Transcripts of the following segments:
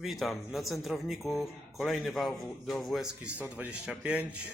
Witam. Na centrowniku kolejny wał do WSK 125.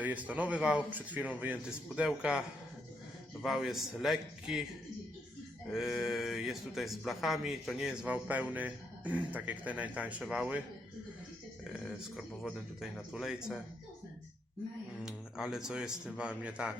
Yy, Jest to nowy wał, przed chwilą wyjęty z pudełka. Wał jest lekki. Yy, Jest tutaj z blachami. To nie jest wał pełny, tak jak te najtańsze wały. Yy, Z korbowodem tutaj na tulejce. Mm, Ale co jest z tym wałem nie tak?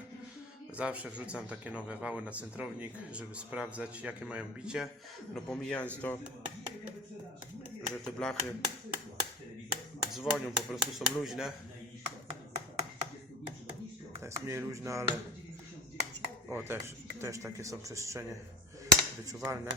Zawsze wrzucam takie nowe wały na centrownik, żeby sprawdzać jakie mają bicie. No pomijając to, że te blachy dzwonią, po prostu są luźne. Ta jest mniej luźna, ale o też, też takie są przestrzenie wyczuwalne.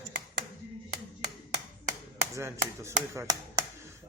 Brzęczy to słychać.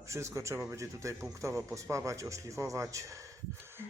Wszystko trzeba będzie tutaj punktowo pospawać, oszlifować,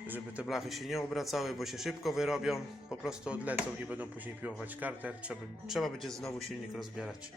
żeby te blachy się nie obracały, bo się szybko wyrobią, po prostu odlecą i będą później piłować kartę. Trzeba, trzeba będzie znowu silnik rozbierać.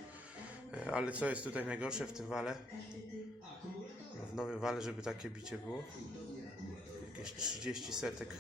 E, Ale co jest tutaj najgorsze w tym wale? W nowym wale, żeby takie bicie było. Jakieś 30 setek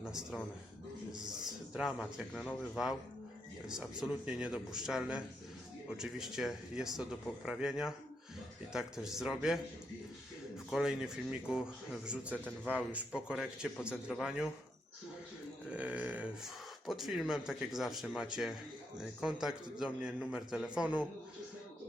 na stronę. To jest dramat, jak na nowy wał. To jest absolutnie niedopuszczalne. Oczywiście jest to do poprawienia tak też zrobię. W kolejnym filmiku wrzucę ten wał już po korekcie, po centrowaniu. Yy, Pod filmem, tak jak zawsze, macie yy, kontakt do mnie, numer telefonu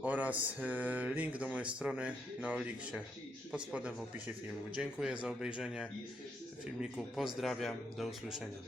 oraz yy, link do mojej strony na Oliksie pod spodem w opisie filmu. Dziękuję za obejrzenie filmiku, pozdrawiam, do usłyszenia.